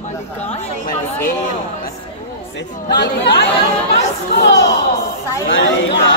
Maligayang Pasko! Maligayang Pasko! Maligayang Pasko!